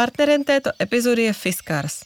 Partnerem této epizody je Fiskars.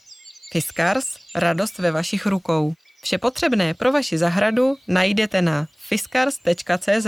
Fiskars, radost ve vašich rukou. Vše potřebné pro vaši zahradu najdete na fiskars.cz.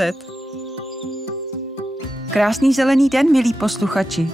Krásný zelený den, milí posluchači.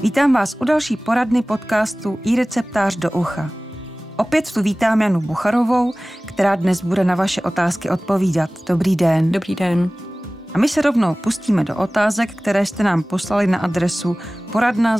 Vítám vás u další poradny podcastu i receptář do ucha. Opět tu vítám Janu Bucharovou, která dnes bude na vaše otázky odpovídat. Dobrý den. Dobrý den. A my se rovnou pustíme do otázek, které jste nám poslali na adresu poradna.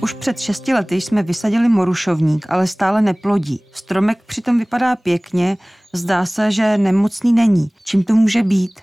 Už před šesti lety jsme vysadili morušovník, ale stále neplodí. Stromek přitom vypadá pěkně, zdá se, že nemocný není. Čím to může být?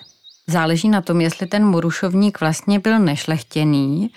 Záleží na tom, jestli ten morušovník vlastně byl nešlechtěný,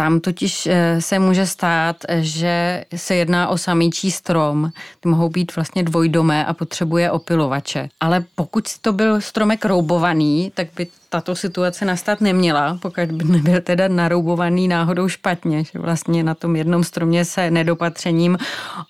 tam totiž eh, se může stát, že se jedná o samíčí strom. Ty mohou být vlastně dvojdomé a potřebuje opilovače. Ale pokud to byl stromek roubovaný, tak by tato situace nastat neměla, pokud by nebyl teda naroubovaný náhodou špatně, že vlastně na tom jednom stromě se nedopatřením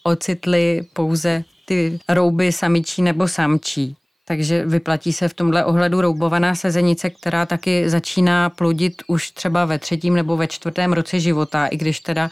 ocitly pouze ty rouby samičí nebo samčí. Takže vyplatí se v tomhle ohledu roubovaná sezenice, která taky začíná plodit už třeba ve třetím nebo ve čtvrtém roce života, i když teda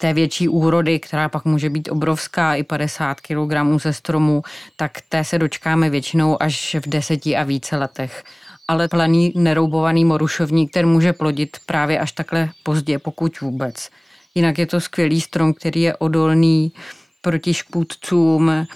té větší úrody, která pak může být obrovská, i 50 kg ze stromu, tak té se dočkáme většinou až v deseti a více letech. Ale planý neroubovaný morušovník, ten může plodit právě až takhle pozdě, pokud vůbec. Jinak je to skvělý strom, který je odolný proti škůdcům,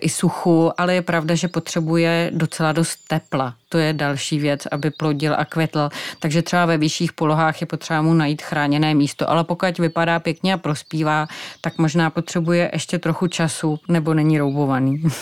i suchu, ale je pravda, že potřebuje docela dost tepla. To je další věc, aby plodil a kvetl. Takže třeba ve vyšších polohách je potřeba mu najít chráněné místo, ale pokud vypadá pěkně a prospívá, tak možná potřebuje ještě trochu času nebo není roubovaný.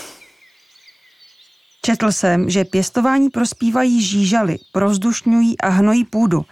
Četl jsem, že pěstování prospívají žížaly, provzdušňují a hnojí půdu,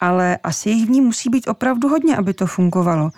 ale asi jich v ní musí být opravdu hodně, aby to fungovalo.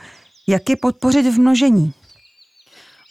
Jak je podpořit v množení?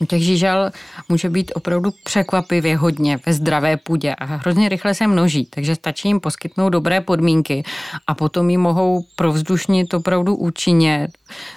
Těch žížal může být opravdu překvapivě hodně ve zdravé půdě a hrozně rychle se množí, takže stačí jim poskytnout dobré podmínky a potom ji mohou provzdušnit opravdu účinně.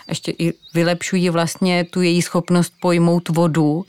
Ještě i vylepšují vlastně tu její schopnost pojmout vodu.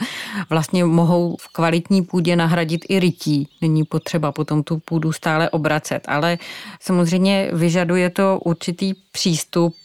Vlastně mohou v kvalitní půdě nahradit i rytí. Není potřeba potom tu půdu stále obracet, ale samozřejmě vyžaduje to určitý přístup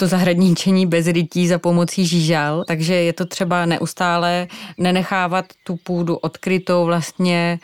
to zahradničení bez rytí za pomocí žížal, takže je to třeba neustále nenechávat tu půdu odkrytou vlastně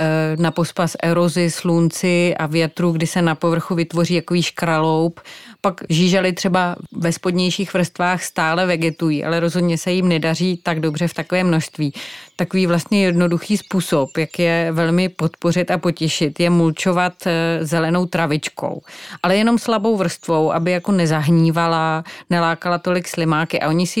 eh, na pospas erozi, slunci a větru, kdy se na povrchu vytvoří jaký škraloup pak žížaly třeba ve spodnějších vrstvách stále vegetují, ale rozhodně se jim nedaří tak dobře v takové množství. Takový vlastně jednoduchý způsob, jak je velmi podpořit a potěšit, je mulčovat eh, zelenou travičkou. Ale jenom slabou vrstvou, aby jako nezahnívala, nelákala tolik slimáky. A oni si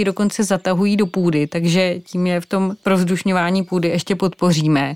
ji dokonce zatahují do půdy, takže tím je v tom provzdušňování půdy ještě podpoříme.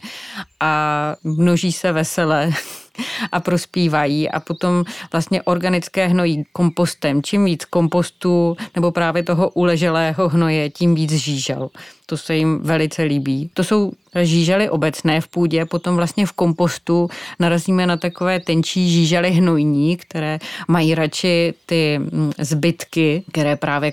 A množí se vesele a prospívají a potom vlastně organické hnojí kompostem. Čím víc kompostu nebo právě toho uleželého hnoje, tím víc žížel. To se jim velice líbí. To jsou žížely obecné v půdě, potom vlastně v kompostu narazíme na takové tenčí žížely hnojní, které mají radši ty mm, zbytky, které právě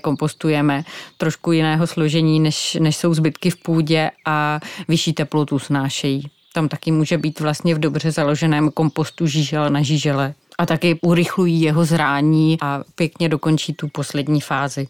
kompostujeme, trošku jiného složení, než, než jsou zbytky v půdě a vyšší teplotu snášejí. Tam taky může být vlastně v dobře založeném kompostu žížel na žížele a taky urychlují jeho zrání a pěkně dokončí tu poslední fázi.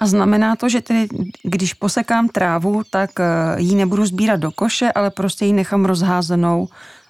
A znamená to, že tedy, když posekám trávu, tak eh, ji nebudu sbírat do koše, ale prostě ji nechám rozházenou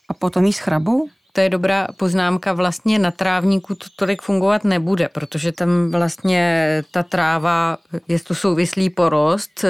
a potom ji schrabu? To je dobrá poznámka, vlastně na trávníku to tolik fungovat nebude, protože tam vlastně ta tráva, je to souvislý porost, eh,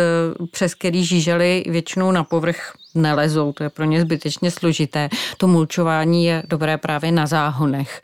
přes který žížely většinou na povrch nelezou, to je pro ně zbytečně složité. To mulčování je dobré právě na záhonech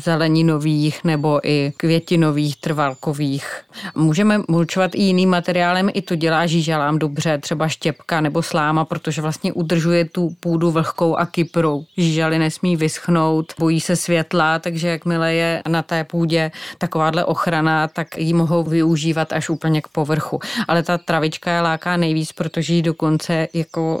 zeleninových nebo i květinových, trvalkových. Můžeme mulčovat i jiným materiálem, i to dělá žížalám dobře, třeba štěpka nebo sláma, protože vlastně udržuje tu půdu vlhkou a kyprou. Žížaly nesmí vyschnout, bojí se světla, takže jakmile je na té půdě takováhle ochrana, tak ji mohou využívat až úplně k povrchu. Ale ta travička je láká nejvíc, protože ji dokonce jako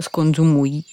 skonzumují.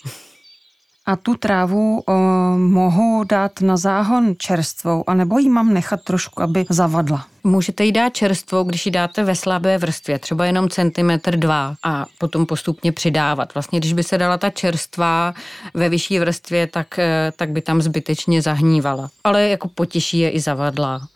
A tu trávu o, mohu dát na záhon čerstvou, anebo ji mám nechat trošku, aby zavadla? Můžete jí dát čerstvou, když ji dáte ve slabé vrstvě, třeba jenom centimetr dva a potom postupně přidávat. Vlastně, když by se dala ta čerstvá ve vyšší vrstvě, tak, eh, tak by tam zbytečně zahnívala. Ale jako potěší je i zavadlá.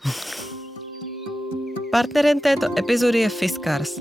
Partnerem této epizody je Fiskars.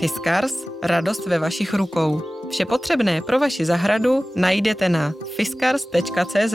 Fiskars, radost ve vašich rukou. Vše potřebné pro vaši zahradu najdete na fiskars.cz.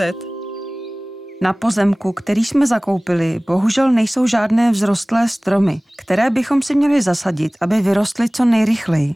Na pozemku, který jsme zakoupili, bohužel nejsou žádné vzrostlé stromy, které bychom si měli zasadit, aby vyrostly co nejrychleji.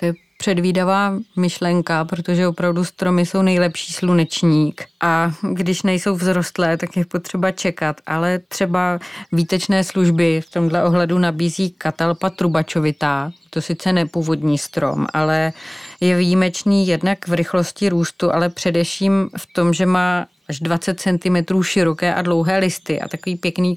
To je předvídavá myšlenka, protože opravdu stromy jsou nejlepší slunečník. A když nejsou vzrostlé, tak je potřeba čekat, ale třeba výtečné služby v tomhle ohledu nabízí katalpa trubačovitá, to sice nepůvodní strom, ale je výjimečný jednak v rychlosti růstu, ale především v tom, že má až 20 cm široké a dlouhé listy a takový pěkný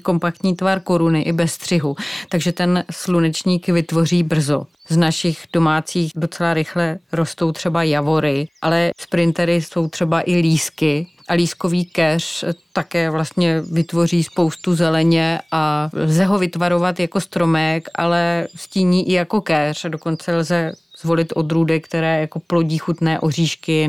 kompaktní tvar koruny i bez střihu. Takže ten slunečník vytvoří brzo. Z našich domácích docela rychle rostou třeba javory, ale sprintery jsou třeba i lísky, a lískový keř také vlastně vytvoří spoustu zeleně a lze ho vytvarovat jako stromek, ale stíní i jako keř. Dokonce lze zvolit odrůdy, které jako plodí chutné oříšky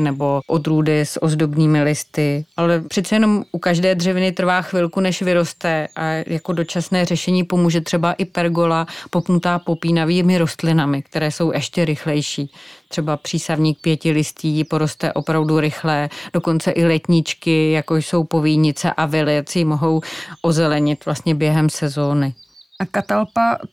nebo odrůdy s ozdobnými listy. Ale přece jenom u každé dřeviny trvá chvilku, než vyroste a jako dočasné řešení pomůže třeba i pergola popnutá popínavými rostlinami, které jsou ještě rychlejší. Třeba přísavník pěti listí poroste opravdu rychle, dokonce i letničky, jako jsou povínice a vilici, mohou ozelenit vlastně během sezóny. A katalpa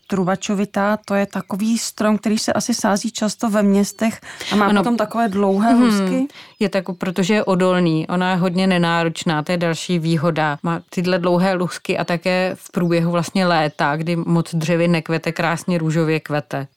trubačovitá, to je takový strom, který se asi sází často ve městech a má ano. potom takové dlouhé hmm, lusky. Je tak, protože je odolný, ona je hodně nenáročná, to je další výhoda. Má tyhle dlouhé lusky a také v průběhu vlastně léta, kdy moc dřevy nekvete, krásně růžově kvete.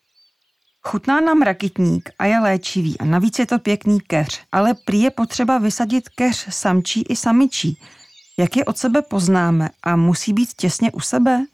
Chutná nám rakitník a je léčivý a navíc je to pěkný keř, ale prý je potřeba vysadit keř samčí i samičí. Jak je od sebe poznáme a musí být těsně u sebe?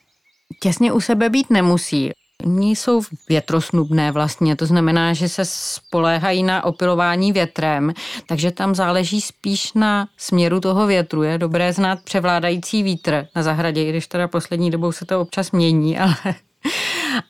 Těsně u sebe být nemusí. Oni jsou větrosnubné vlastně, to znamená, že se spoléhají na opilování větrem, takže tam záleží spíš na směru toho větru. Je dobré znát převládající vítr na zahradě, i když teda poslední dobou se to občas mění, ale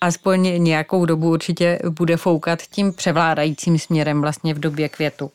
aspoň nějakou dobu určitě bude foukat tím převládajícím směrem vlastně v době květu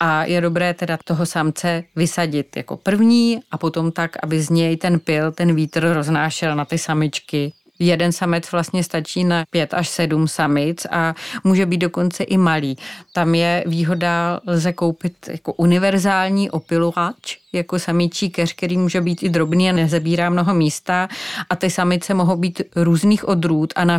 a je dobré teda toho samce vysadit jako první a potom tak, aby z něj ten pil, ten vítr roznášel na ty samičky. Jeden samec vlastně stačí na pět až sedm samic a může být dokonce i malý. Tam je výhoda, lze koupit jako univerzální opilovač, jako samičí keř, který může být i drobný a nezabírá mnoho místa a ty samice mohou být různých odrůd a na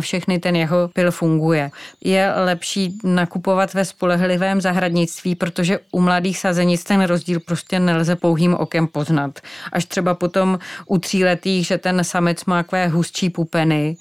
všechny ten jeho pil funguje. Je lepší nakupovat ve spolehlivém zahradnictví, protože u mladých sazenic ten rozdíl prostě nelze pouhým okem poznat. Až třeba potom u tříletých, že ten samec má takové hustší pupeny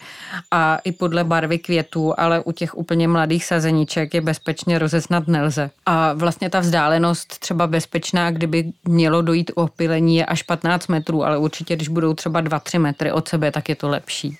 a i podle barvy květů, ale u těch úplně mladých sazeniček je bezpečně rozeznat nelze. A vlastně ta vzdálenost třeba bezpečná, kdyby mělo dojít opilení je až 15 metrů, ale určitě, když budou třeba 2-3 metry od sebe, tak je to lepší.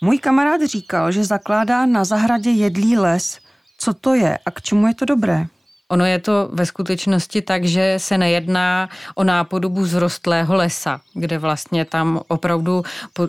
Můj kamarád říkal, že zakládá na zahradě jedlý les. Co to je a k čemu je to dobré? Ono je to ve skutečnosti tak, že se nejedná o nápodobu zrostlého lesa, kde vlastně tam opravdu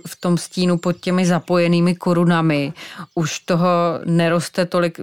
v tom stínu pod těmi zapojenými korunami už toho neroste tolik,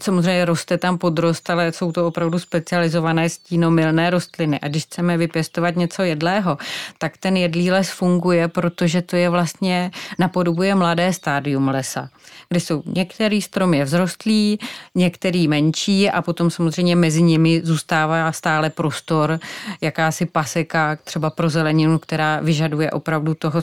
samozřejmě roste tam podrost, ale jsou to opravdu specializované stínomilné rostliny. A když chceme vypěstovat něco jedlého, tak ten jedlý les funguje, protože to je vlastně napodobuje mladé stádium lesa, kde jsou některý strom je vzrostlý, některý menší a potom samozřejmě mezi nimi zůstává stále prostor, jakási paseka třeba pro zeleninu, která vyžaduje opravdu toho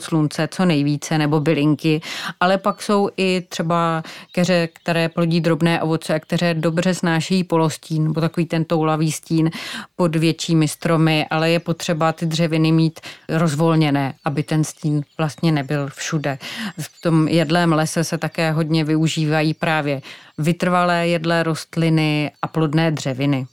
slunce co nejvíce, nebo bylinky, ale pak jsou i třeba keře, které plodí drobné ovoce a které dobře snáší polostín, nebo takový ten toulavý stín pod většími stromy, ale je potřeba ty dřeviny mít rozvolněné, aby ten stín vlastně nebyl všude. V tom jedlém lese se také hodně využívají právě vytrvalé jedlé rostliny a plodné dřeviny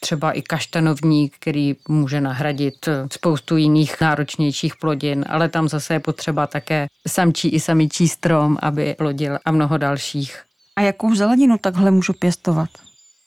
třeba i kaštanovník, který může nahradit spoustu jiných náročnějších plodin, ale tam zase je potřeba také samčí i samičí strom, aby plodil a mnoho dalších. A jakou zeleninu takhle můžu pěstovat?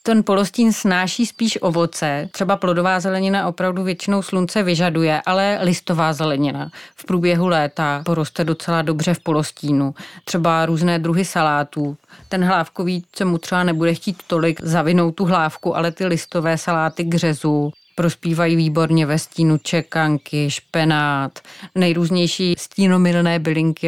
ten polostín snáší spíš ovoce. Třeba plodová zelenina opravdu většinou slunce vyžaduje, ale listová zelenina v průběhu léta poroste docela dobře v polostínu. Třeba různé druhy salátů. Ten hlávkový se mu třeba nebude chtít tolik zavinout tu hlávku, ale ty listové saláty k řezu prospívají výborně ve stínu čekanky, špenát, nejrůznější stínomilné bylinky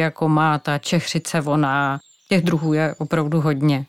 jako máta, čechřice voná. Těch druhů je opravdu hodně.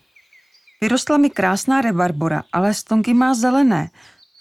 Vyrostla mi krásná rebarbora, ale stonky má zelené.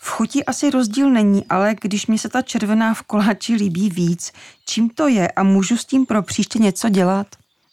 V chuti asi rozdíl není, ale když mi se ta červená v koláči líbí víc, čím to je a můžu s tím pro příště něco dělat?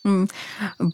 Hmm.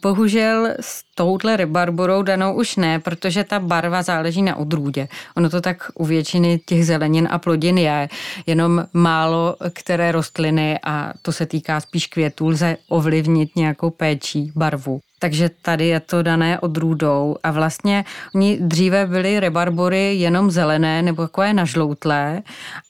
Bohužel s touhle rebarborou danou už ne, protože ta barva záleží na odrůdě. Ono to tak u většiny těch zelenin a plodin je, jenom málo které rostliny a to se týká spíš květů, lze ovlivnit nějakou péčí barvu takže tady je to dané odrůdou a vlastně oni dříve byly rebarbory jenom zelené nebo takové nažloutlé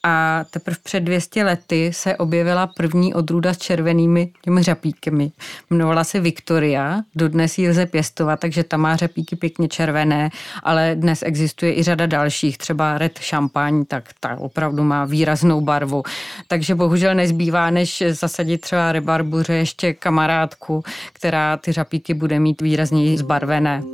a teprve před 200 lety se objevila první odrůda s červenými těmi řapíkami. Jmenovala se Victoria, dodnes ji lze pěstovat, takže ta má řapíky pěkně červené, ale dnes existuje i řada dalších, třeba Red Champagne, tak ta opravdu má výraznou barvu. Takže bohužel nezbývá, než zasadit třeba rebarbuře ještě kamarádku, která ty řapíky bude mít výrazněji zbarvené.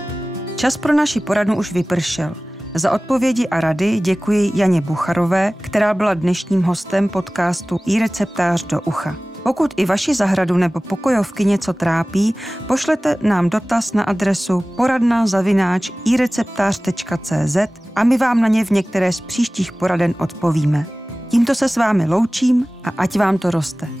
Čas pro naši poradnu už vypršel. Za odpovědi a rady děkuji Janě Bucharové, která byla dnešním hostem podcastu i receptář do ucha. Pokud i vaši zahradu nebo pokojovky něco trápí, pošlete nám dotaz na adresu poradna zavináč ireceptář.cz a my vám na ně v některé z příštích poraden odpovíme. Tímto se s vámi loučím a ať vám to roste.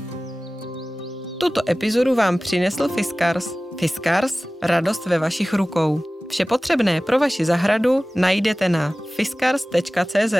Tuto epizodu vám přinesl Fiskars. Fiskars, radost ve vašich rukou. Vše potřebné pro vaši zahradu najdete na fiskars.cz.